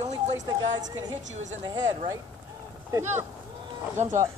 the only place that guys can hit you is in the head, right? No. Jump shot.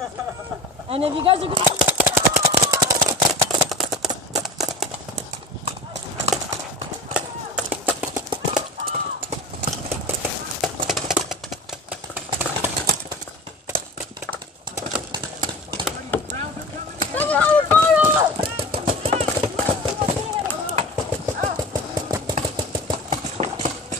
And if you guys are gonna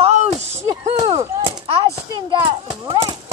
Oh shoot! Ashton got wrecked.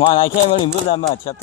Come on, I can't really move that much. Up.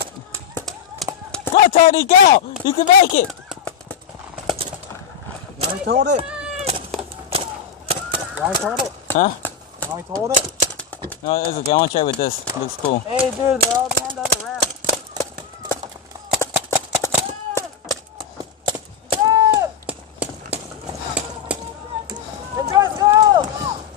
Go, Tony, go! You can make it! I told it. I told it. Huh? I told it. No, it's okay. I want to try with this. It looks cool. Hey, dude, they're all behind the other ramp.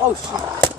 Oh, shit.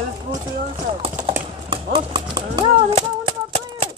Hey, let's move to the other side. No, there's not one of our players.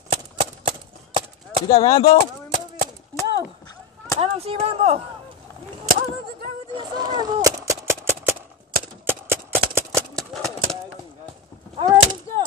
You got Rambo? Why are we moving? No, I don't see Rambo. Oh, there's a guy with the assault rifle. All right, let's go.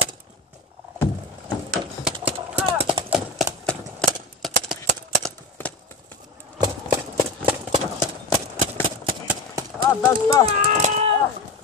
Ah, that's stuff.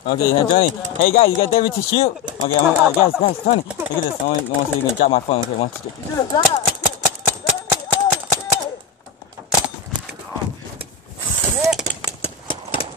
Okay, now Tony. Hey guys, you got David to shoot? Okay, I'm, uh, guys, guys, Tony, look at this. I want, I want to see if you can drop my phone. Okay, one, two, three. Dude, that.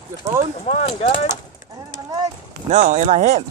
Your phone? Come on, guys. I hit in the neck. No, in my hip.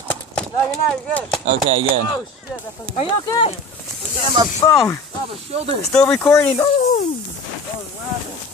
No, you're not. You're good. Okay, good. Oh, shit. That. Are you okay? Yeah, my phone. Oh, the shoulder. Still recording. Oh, what happened?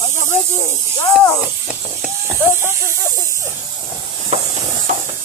I got Ricky. Go. Hey, listen, listen.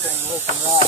Dang, listen, that.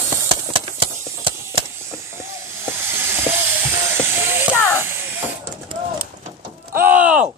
Oh!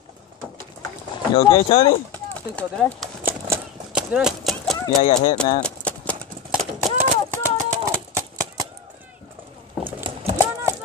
You okay, Tony? I think so. Did I? Did I? Yeah, I got hit, man.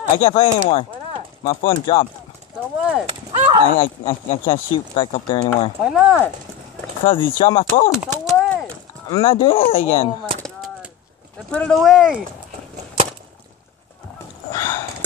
I can't play anymore. Why not? My phone dropped. So what? I, I, I, I can't shoot back up there anymore. Why not? Because he shot my phone. So what? I'm not doing it again. Oh my god. Then put it away.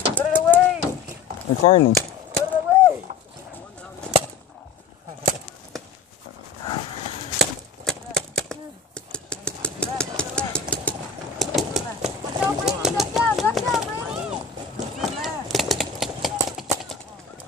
Put it away. Recording. Put it away.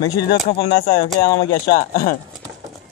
Make sure you don't come from that side, okay? I don't want to get shot.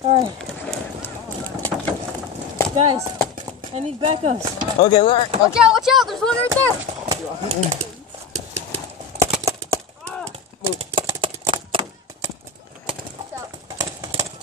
All right. Guys, I need backups. okay, look. Watch out, watch out, there's one right there.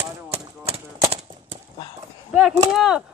I don't want to go up there. Back me up.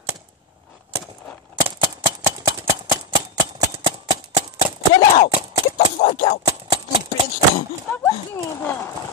Get out! Get the fuck out! You bitch! Stop looking at that.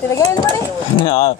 Did I get anybody? no.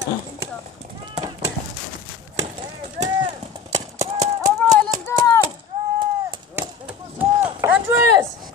All right, let's go. Andres. Andres.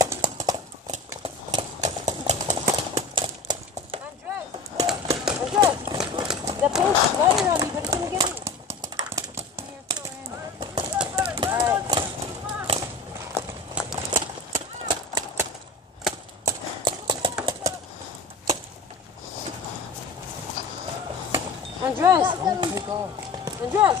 Andres.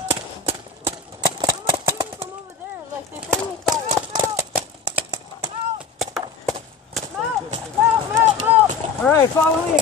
I'm shooting from over there, like they friendly fire. All right, follow me.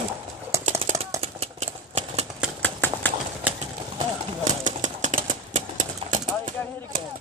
Oh, you got hit again.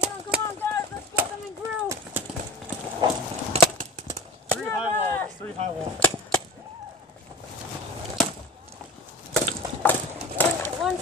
Get him, come on, guys, let's get them in groove. Three high walls,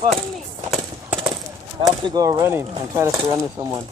three high walls. One, one skinny. I have to go running and try to surrender someone.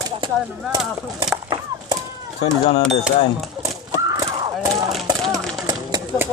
I got shot in the mouth. Tony's on the other side. Let's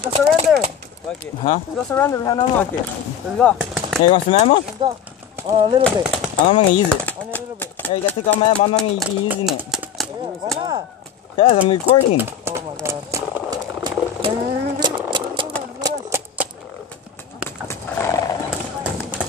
go surrender. Fuck it. Huh? Let's go surrender. We have no more. Fuck it. Let's go. Hey, you want some ammo? Let's go. Oh, a little bit. I'm not gonna use it. Only a little bit. Hey, you gotta take all my ammo. I'm not gonna be using it. Yeah, why not? Cause I'm recording. Oh my god.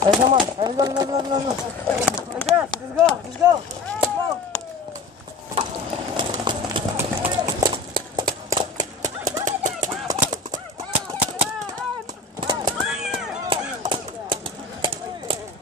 Hey, come on. Hey, let's go, go, go, go. Andres, let's go, let's go. Let's go.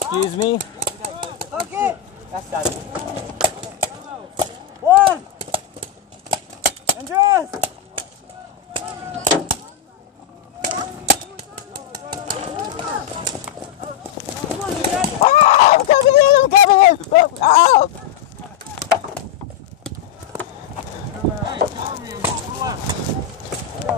Excuse me. Okay. That's got it. One. Andres. Ah, I'm coming in. I'm coming in. Oh, ow.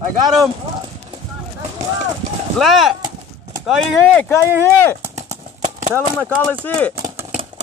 I got him. Black. Call your hit. Call your hit. Tell him to call his hit.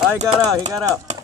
Oh, he got out. He got out.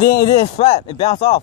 He didn't. It flat. It bounced off.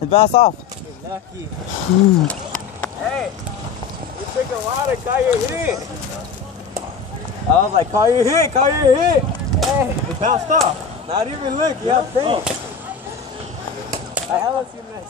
It bounced off. Lucky. Hmm. hey, it took a while to call your hit. I was like, call your hit, call your hit. Hey, it bounced off. Not even look, you have faith. I haven't seen this.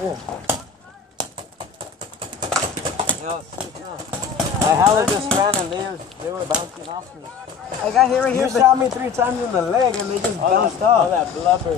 I hella just ran and they they were bouncing off me. I got here right here. You shot me three times in the leg and they just bounced off. All that blubber.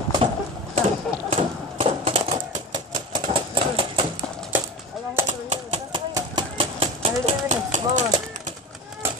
I didn't even explode.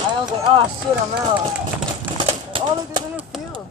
I was like, oh shit, I'm out. Oh, look, there's a new field.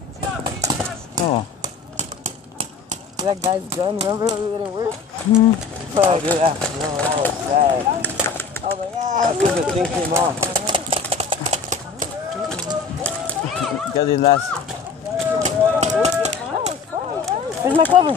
Oh. That guy's gun, remember? It didn't work. oh, yeah. No, that was sad. I was like, ah, because the thing came off. Because it last. Where's my cover?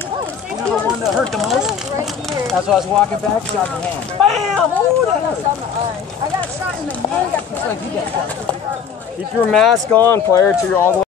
You know the one that hurt the most? Right here. That's why I was walking back, shot in the hand. Bam! Ooh, that hurt. Shot in the eye. I got shot in the neck. Keep your mask on prior to your all the way.